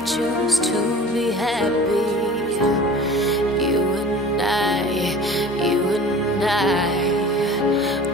choose to be happy. You and I, you and I,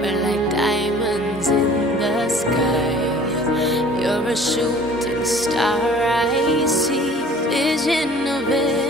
we're like diamonds in the sky. You're a shooting star, I see vision of ecstasy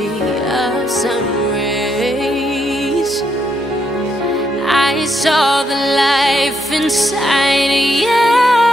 energy of sun rays. I saw the life inside your eyes.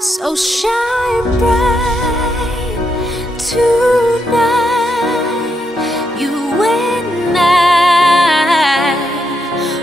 So shine bright tonight. You and I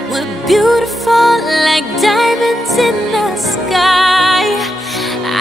were beautiful like diamonds in the sky.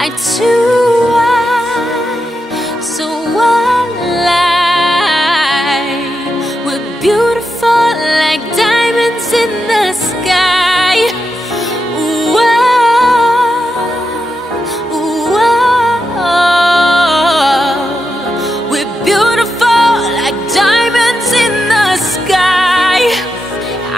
I too, in the sky. We're beautiful like diamonds in the sky.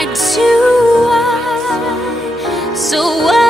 I do, I so alive.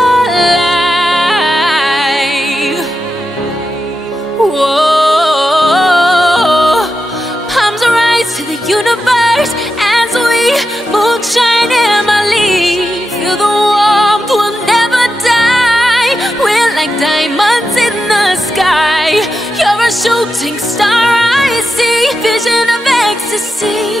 Shooting star, I see vision of ecstasy.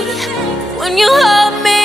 When you hold me,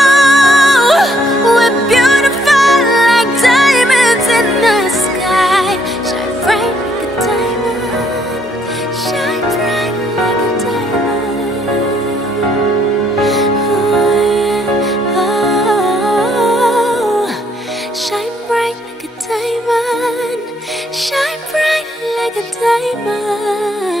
like a diamond.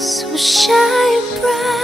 So shine bright.